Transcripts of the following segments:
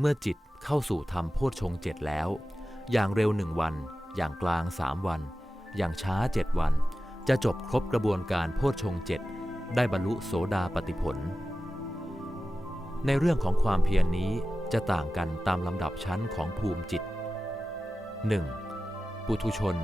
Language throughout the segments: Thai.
เมื่อจิตเข้าสู่ธรรมโพชฌงเจ็ดแล้ว อย่างเร็วหนึ่งวัน อย่างกลางสามวัน อย่างช้าเจ็ดวัน จะจบครบกระบวนการโพชฌงเจ็ดได้บรรลุโสดาปติผล ในเรื่องของความเพียรนนี้จะต่างกันตามลำดับชั้นของภูมิจิต 1. ปุถุชน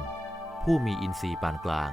ผู้มีอินทรีย์ปานกลาง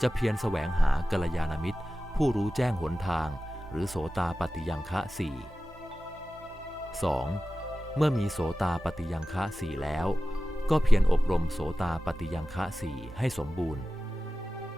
จะเพียรแสวงหากัลยาณมิตร ผู้รู้แจ้งหนทาง หรือโสตาปฏิยังคะสี่ 2. เมื่อมีโสตาปฏิยังคะสี่แล้ว ก็เพียรอบรมโสตาปฏิยังคะสี่ให้สมบูรณ์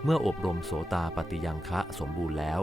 เมื่ออบรมโสตาปฏิยังคะสมบูรณ์แล้ว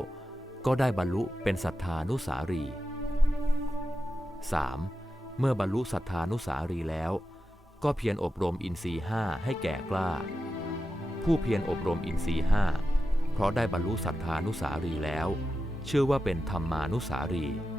ก็ได้บรรลุเป็นสัทธานุสารี 3. เมื่อบรรลุสัทธานุสารีแล้ว ก็เพียรอบรมอินทรีห้าให้แก่กล้า ผู้เพียรอบรมอินทรีห้าเพราะได้บรรลุสัทธานุสารีแล้ว ชื่อว่าเป็นธรรมานุสารี 4.